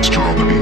texture on the.